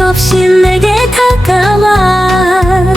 없이 내게 다가와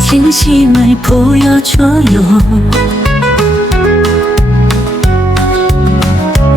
진심을 보여줘요.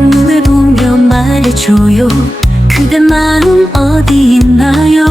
눈을 보며 말해줘요. 그대 마음 어디 있나요?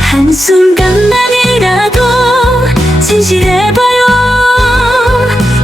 한순간만이라도 진실해봐요.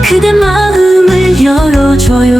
그대 마음을 열어줘요.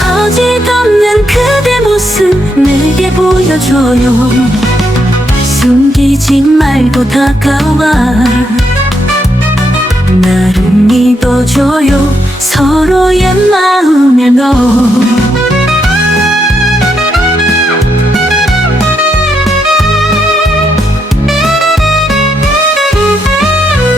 거짓 없는 그대 모습 내게 보여줘요. 숨기지 말고 다가와. 나를 믿어줘요. 서로의 마음에 넣어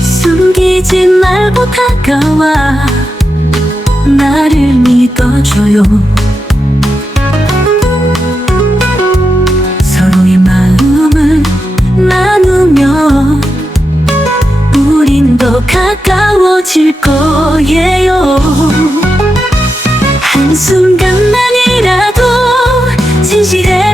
숨기지 말고 다가와. 나를 믿어줘요 서로의 마음을 나누며 우린 더 가까워질 거예요. 한순간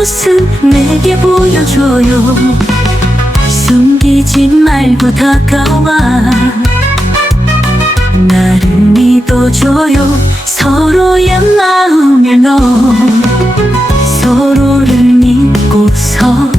모습 내게 보여줘요. 숨기지 말고 다가와. 나를 믿어줘요. 서로의 마음에 넣어 서로를 믿고서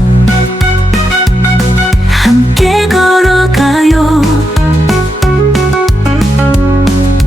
함께 걸어가요.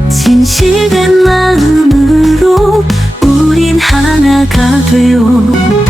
진실된 마음으로 우린 하나가 돼요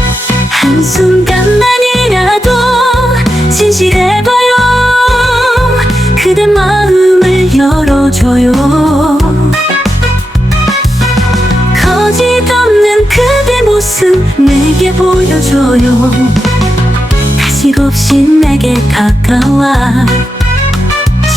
한순간만이라도 진실해봐요. 그대 마음을 열어줘요. 거짓 없는 그대 모습 내게 보여줘요. 가식 없이 내게 다가와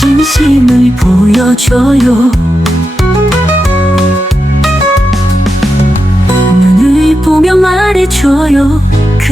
진심을 보여줘요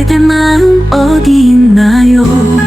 그대 마음 어디 있나요